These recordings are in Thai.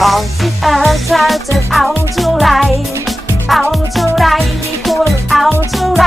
ขอกสิเออเธอจะเอาเท่าไร เอาเท่าไรไม่ควรเอาเท่าไร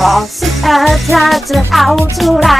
บอกสิเออเธอจะเอาเท่าไร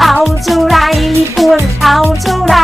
เอาเท่าไหรควรเอาเท่าไร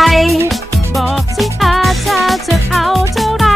บอกสิอาเธอจะเอาเท่าไร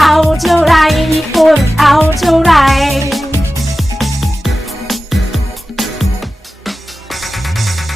เอาเท่าไรมีควรเอาเท่าไร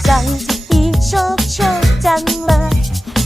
จังที่ดีโชคโชคจังเลย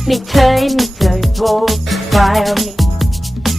ไม่เคยไม่เคยโบกใคร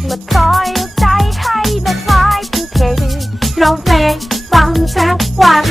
มาคอยเอาใจให้มาคอยเป็นเพลงร้องเพลงฟัง สักวัน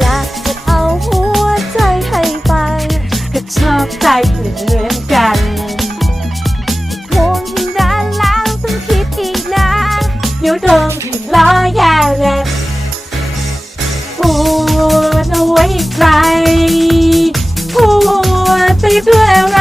อยากจะเอาหัวใจให้ไปก็ชอบใจเหมือนกันวงดานแล้วต้องคิดอีกนะเดี๋ยวโดนผิดล้อแย่เลยปวดเอาไว้ใครปวดไปเพื่ออะไร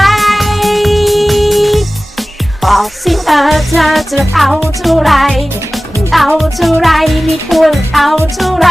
บอกสิเออเธอจะเอาเท่าไร เอาเท่าไรม่ควรเอาเท่าไร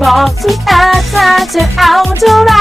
บอกสิเออเธอจะเอาเท่าไร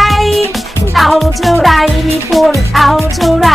เอาเท่าไรม่ควรเอาเท่าไร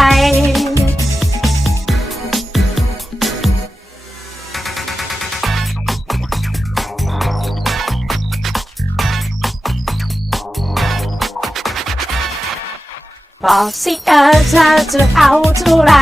บอกสิเออเธอจะเอาเท่าไร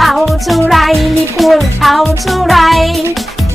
เอาเท่าไรม่ควรเอาเท่าไร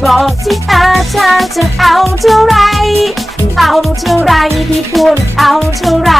บอกสิเออเธอจะเอาเท่าไร เอาเท่าไรไม่ควรเอาเท่าไร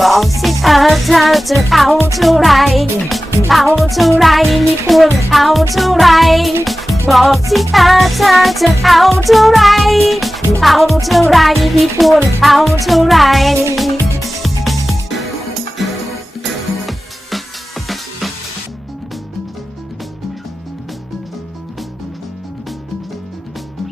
บอกสิออเธอจะเอาเท่าไร เอาเท่าไรไม่ควรเอาเท่าไร บอกสิออเธอจะเอาเท่าไร เอาเท่าไรไม่ควรเอาเท่าไร